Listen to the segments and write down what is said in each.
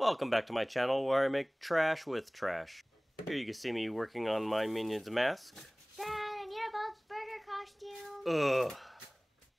Welcome back to my channel where I make trash with trash. Here you can see me working on my Minions mask. Dad, I need a Bob's Burger costume. Ugh.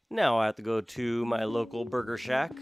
Now I have to go to my local burger shack.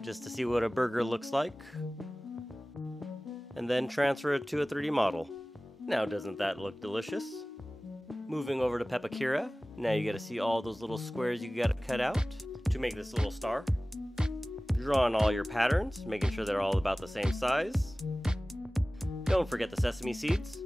Just to see what a burger looks like. And then transfer it to a 3D model. Now doesn't that look delicious? Moving over to Pepakura. Now you gotta see all those little squares you gotta cut out to make this little star. Draw on all your patterns, making sure they're all about the same size. Don't forget the sesame seeds.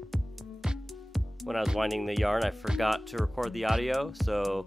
When I was winding the yarn, I forgot to record the audio, so.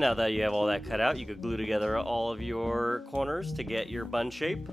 Now that you have all that cut out, you could glue together all of your corners to get your bun shape.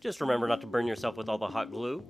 Just remember not to burn yourself with all the hot glue.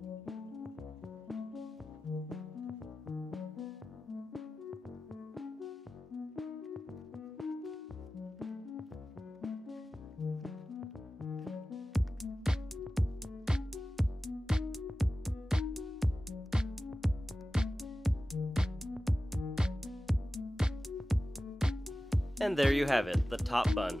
And there you have it, the top bun.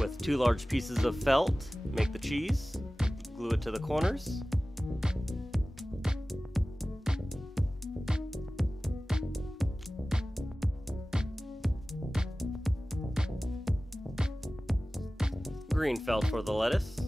With two large pieces of felt, make the cheese, glue it to the corners. Green felt for the lettuce.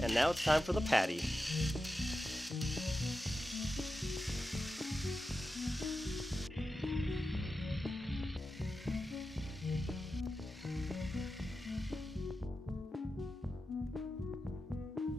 And now it's time for the patty.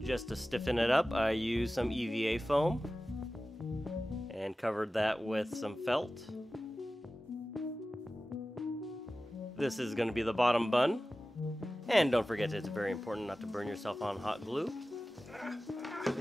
Just to stiffen it up, I used some EVA foam and covered that with some felt. This is going to be the bottom bun. And don't forget, it's very important not to burn yourself on hot glue.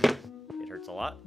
It hurts a lot.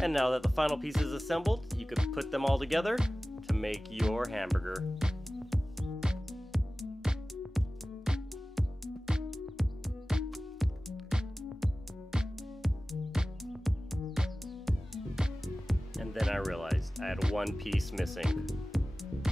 And now that the final piece is assembled, you can put them all together to make your hamburger. And then I realized I had one piece missing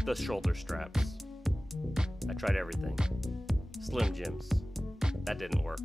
the shoulder straps. I tried everything. Slim Jims. That didn't work.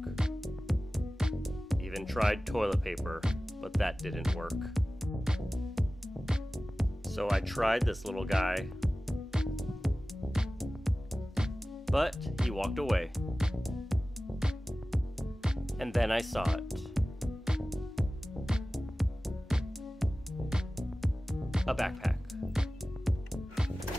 Even tried toilet paper, but that didn't work. So I tried this little guy, but he walked away. And then I saw it. A backpack.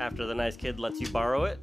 After the nice kid lets you borrow it,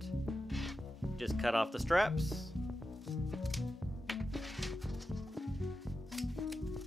just cut off the straps.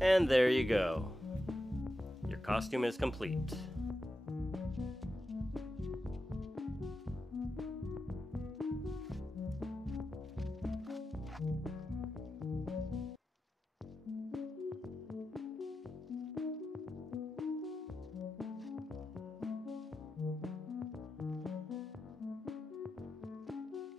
And there you go. Your costume is complete.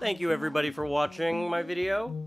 Thank you everybody for watching my video.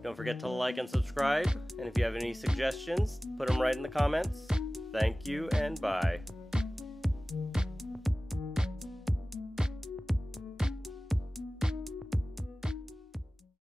Don't forget to like and subscribe, and if you have any suggestions, put them right in the comments. Thank you and bye.